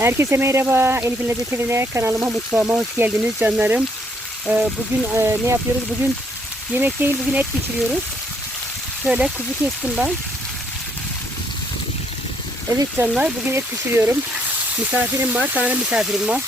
Herkese merhaba. Elif'in Lezzet Evi'ne kanalıma mutfağıma hoş geldiniz canlarım. Ee, bugün e, ne yapıyoruz? Bugün yemek değil bugün et pişiriyoruz. Şöyle kuzu kestim ben. Evet canlar bugün et pişiriyorum. Misafirim var. Tane misafirim var.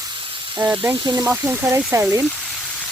Ee, ben kendim Afyonkarahisarlıyım.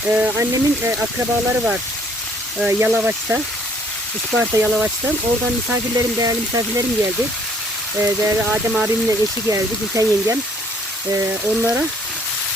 Ee, annemin e, akrabaları var. E, Yalavaç'ta. Isparta Yalavaç'tan. Oradan misafirlerim, değerli misafirlerim geldi. Ee, değerli Adem abimin eşi geldi. Gülten yengem. Ee, onlara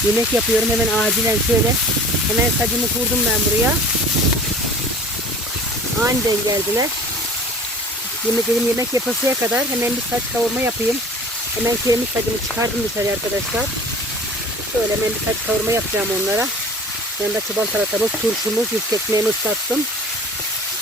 yemek yapıyorum. Hemen acilen şöyle. Hemen sacımı kurdum ben buraya. Aniden geldiler. Yemek dedim yemek yapasıya kadar hemen bir saç kavurma yapayım. Hemen kemik sacımı çıkardım dışarı arkadaşlar. Şöyle hemen bir saç kavurma yapacağım onlara. Yanında çoban salatamız, turşumuz, yufka ekmeğimi ıslattım.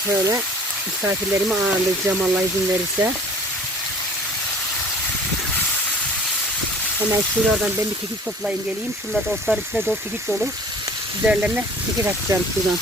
Şöyle misafirlerimi ağırlayacağım Allah izin verirse. Hemen şuralardan ben bir kekik toplayayım geleyim. Şuralarda otlar içine dolu kekik dolu. Üzerlerine kekik atacağım şuradan.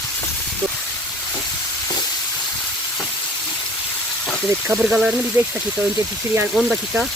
Evet kaburgalarını bir 5 dakika önce pişir yani 10 dakika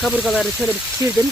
kaburgalarını şöyle bir pişirdim.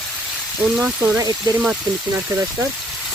Ondan sonra etlerimi attım için arkadaşlar.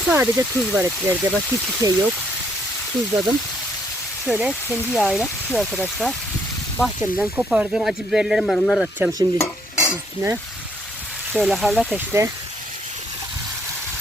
Sadece tuz var etlerde. Bak hiçbir şey yok. Tuzladım. Şöyle kendi yağıyla pişiyor arkadaşlar. Bahçemden kopardığım acı biberlerim var. Onları da atacağım şimdi üstüne. Şöyle harlı ateşte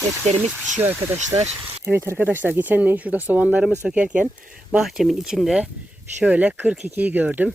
etlerimiz pişiyor arkadaşlar. Evet arkadaşlar geçen şurada soğanlarımı sökerken bahçemin içinde şöyle 42'yi gördüm.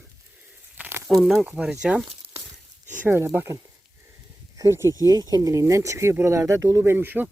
Ondan koparacağım. Şöyle bakın. 42 kendiliğinden çıkıyor buralarda. Dolu benim şu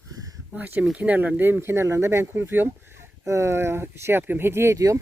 bahçemin kenarlarında, evimin kenarlarında ben kurutuyorum. Ee, şey yapıyorum, hediye ediyorum.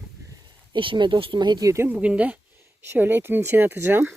Eşime, dostuma hediye ediyorum. Bugün de şöyle etimin içine atacağım.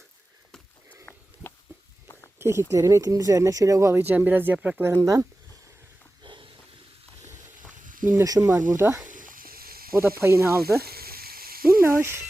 Kekiklerimi etimin üzerine şöyle ovalayacağım biraz yapraklarından. Minnoşum var burada. O da payını aldı. Minnoş.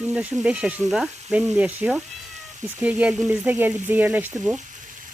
Minnoşum 5 yaşında. Benimle yaşıyor. Biz köye geldiğimizde geldi bize yerleşti bu.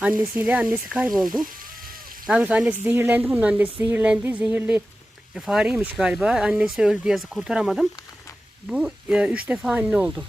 Annesiyle annesi kayboldu. Daha doğrusu annesi zehirlendi. Bunun annesi zehirlendi. Zehirli e, fareymiş galiba. Annesi öldü yazık kurtaramadım. Bu e, üç defa anne oldu.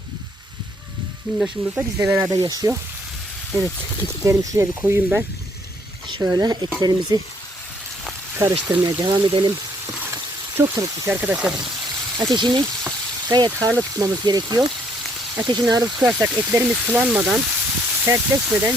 Minnoşumuz da bizle beraber yaşıyor. Evet kekiklerimi şuraya bir koyayım ben. Şöyle etlerimizi karıştırmaya devam edelim. Çok çabuk pişiyor arkadaşlar. Ateşini gayet harlı tutmamız gerekiyor. Ateşini harlı tutarsak etlerimiz sulanmadan, sertleşmeden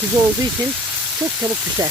kuzu olduğu için çok çabuk pişer.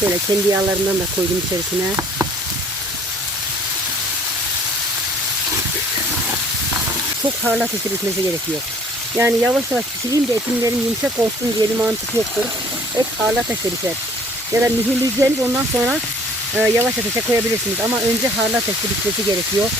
Şöyle kendi yağlarından da koydum içerisine. Çok harlı ateşte bitmesi gerekiyor. Yani yavaş yavaş pişireyim de etimlerim yumuşak olsun diye bir mantık yoktur. Et harlı ateşte pişer. Ya da mühürleyeceğiniz ondan sonra e, yavaş ateşe koyabilirsiniz. Ama önce harlı ateşte pişmesi gerekiyor.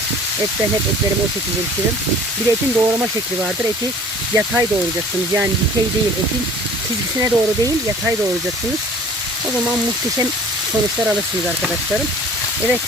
Et ben hep etlerimi o şekilde pişiririm. Bir etin doğrama şekli vardır. Eti yatay doğrayacaksınız. Yani dikey değil. Etin çizgisine doğru değil yatay doğrayacaksınız. O zaman muhteşem sonuçlar alırsınız arkadaşlarım. Evet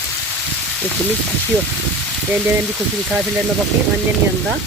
etimiz pişiyor. Ben de hemen bir koşu misafirlerime bakayım. Annem yanında.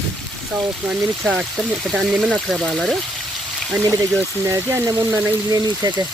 Sağ olsun annemi çağırttım. Zaten annemin akrabaları. Annemi de görsünler diye. Annem onlarla ilgileniyor içeride.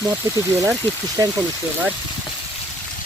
Muhabbet ediyorlar. Geçmişten konuşuyorlar.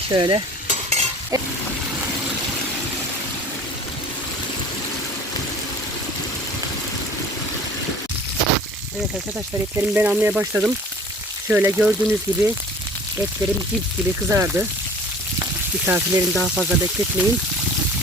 Şöyle. Evet arkadaşlar etlerimi ben almaya başladım. Şöyle gördüğünüz gibi etlerim cips gibi kızardı. Misafirlerin daha fazla bekletmeyin.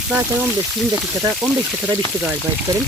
Zaten 15-20 dakikada 15 dakikada bitti galiba etlerim.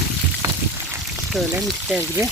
Şöyle mikser gibi.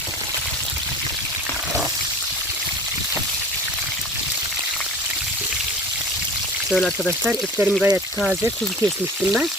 Şöyle arkadaşlar etlerim gayet taze. Kuzu kesmiştim ben.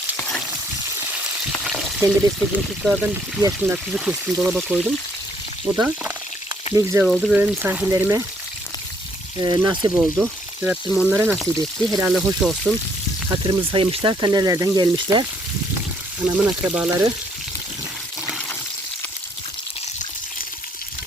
Kendi beslediğim kuzulardan bir yaşında kuzu kestim. Dolaba koydum. O da ne güzel oldu. Böyle misafirlerime e, nasip oldu. Rabbim onlara nasip etti. Helal hoş olsun. Hatırımızı saymışlar. Ta nerelerden gelmişler. Anamın akrabaları.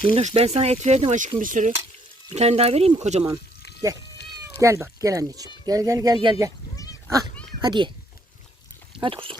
Minnoş ben sana et verdim aşkım bir sürü. Bir tane daha vereyim mi kocaman? Gel. Gel bak gel anneciğim. Gel gel gel gel gel. Al hadi ye. Hadi kuzum.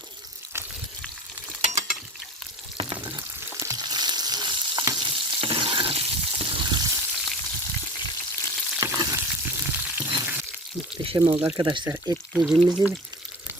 Muhteşem oldu arkadaşlar. Et dediğimizin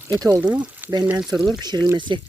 et oldu mu benden sorulur pişirilmesi.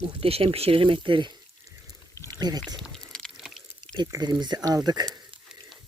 Muhteşem pişiririm etleri. Evet. Etlerimizi aldık.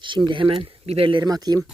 Şimdi hemen biberlerimi atayım.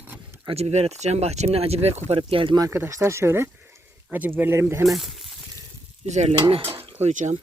Acı biber atacağım. Bahçemden acı biber koparıp geldim arkadaşlar. Şöyle acı biberlerimi de hemen üzerlerine koyacağım.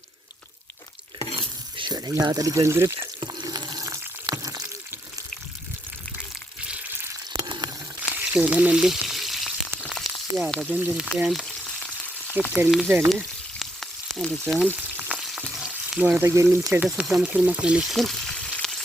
Şöyle yağda bir döndürüp şöyle hemen bir yağda döndüreceğim. Etlerimin üzerine alacağım. Bu arada gelinim içeride soframı kurmakla meşgul.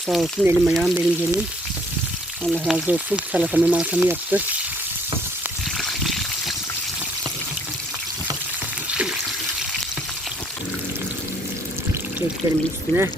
Sağ olsun elim ayağım benim gelinim. Allah razı olsun. Salatamı malatamı yaptı. Etlerimin üstüne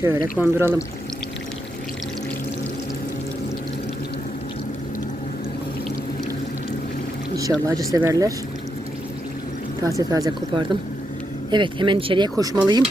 şöyle konduralım. İnşallah acı severler. Taze taze kopardım. Evet hemen içeriye koşmalıyım.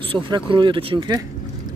Sofra kuruluyordu çünkü.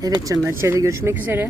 Evet canlar içeride görüşmek üzere.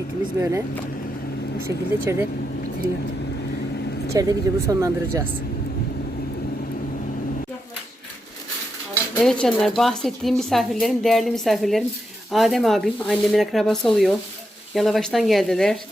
Etimiz böyle. Bu şekilde içeride bitiriyor. İçeride videomu sonlandıracağız. Evet canlar bahsettiğim misafirlerim, değerli misafirlerim. Adem abim, annemin akrabası oluyor. Yalavaş'tan geldiler.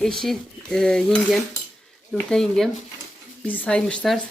Eşi, e, yengem, Nurten yengem bizi saymışlar.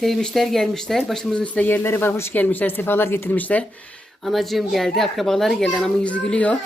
Sevmişler, gelmişler. Başımızın üstünde yerleri var, hoş gelmişler. Sefalar getirmişler. Anacığım geldi, akrabaları geldi. Anamın yüzü gülüyor.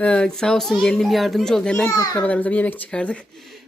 Ee, sağ olsun gelinim yardımcı oldu. Hemen akrabalarımıza bir yemek çıkardık.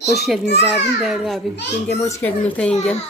Hoş geldiniz abim, değerli abim. Yengem hoş geldin Nurten yengem.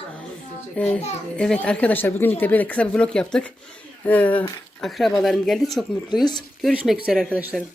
Ee, evet arkadaşlar bugünlük de böyle kısa bir vlog yaptık. Ee, akrabalarım geldi. Çok mutluyuz. Görüşmek üzere arkadaşlarım.